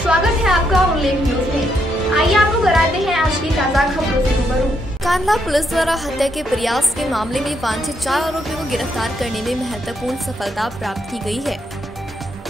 स्वागत है आपका उल्लेख न्यूज़ में। आइए आपको कराते हैं आज की ताज़ा खबरों से रूबरू कांडला पुलिस द्वारा हत्या के प्रयास के मामले में वांछित चार आरोपियों को गिरफ़्तार करने में महत्वपूर्ण सफलता प्राप्त की गई है।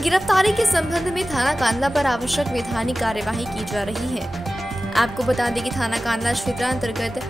गिरफ्तारी के संबंध में थाना कांदला पर आवश्यक विधानिक कार्यवाही की जा रही है। आपको बता दें कि थाना कांदला क्षेत्र अंतर्गत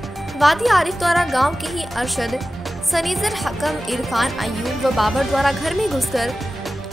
वादी आरिफ द्वारा गाँव के ही अरशद सनीजर हकम इरफान अयूब व बाबर द्वारा घर में घुसकर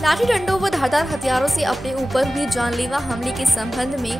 लाठी डंडों व धारदार हथियारों से अपने ऊपर हुए जानलेवा हमले के संबंध में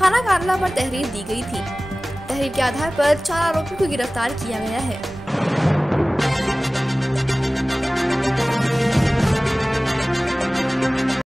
थाना कारला पर तहरीर दी गई थी। तहरीर के आधार पर चार आरोपियों को गिरफ़्तार किया गया है।